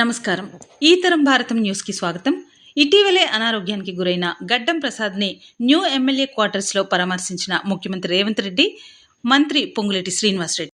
నమస్కారం. ఈ తరం భారతం న్యూస్కి స్వాగతం. ఇటీవలే అనారోగ్యానికి గురైన గడ్డం ప్రసాద్ని న్యూ ఎమ్మెల్యే క్వార్టర్స్లో పరామర్శించిన ముఖ్యమంత్రి రేవంత్ రెడ్డి మంత్రి పొంగులేటి శ్రీనివాసరెడ్డి.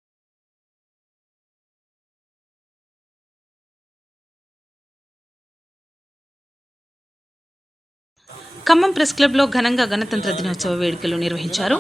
ఖమ్మం ప్రెస్ క్లబ్లో ఘనంగా గణతంత్ర దినోత్సవ వేడుకలు నిర్వహించారు.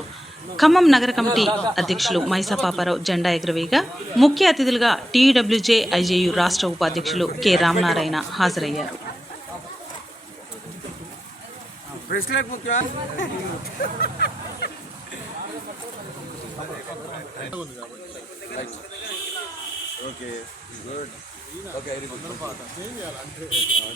ఖమ్మం నగర కమిటీ అధ్యక్షులు మైసా పాపారావు జెండా ఎగురవేయగా ముఖ్య అతిథులుగా టీడబ్ల్యూజే ఐజేయు రాష్ట్ర ఉపాధ్యక్షులు కె రామనారాయణ హాజరయ్యారు. Okay. Good. Okay very good.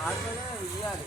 ఆటోనే ఇవ్వాలి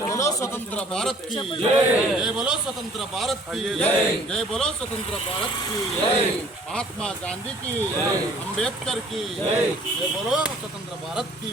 बोलो स्वतंत्र भारत की। जय बोलो स्वतंत्र भारत की। जय बोलो स्वतंत्र भारत की। महात्मा गांधी की। अंबेडकर की। जय बोलो स्वतंत्र भारत की।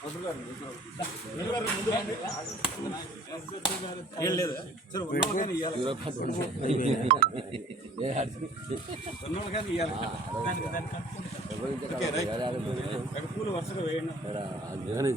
వెళ్ళనా నేను ప్రమాణం అందరూ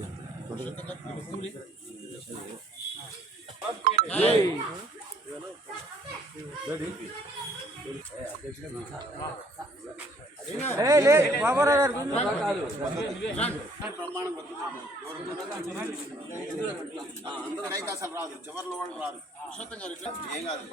రైతు అసలు రాదు. చివరిలో వాళ్ళు రాదు. పురుషోత్తం గారు ఏం కాదు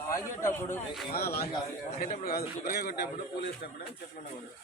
లాగేటప్పుడు లాగేటప్పుడు కాదు కొబ్బరికాయ పూలు వేసేటప్పుడు చెట్లు ఉండకూడదు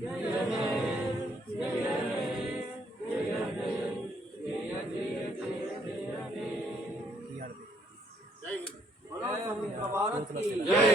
Yeah, yeah, yeah. జై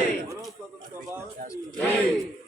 హింద్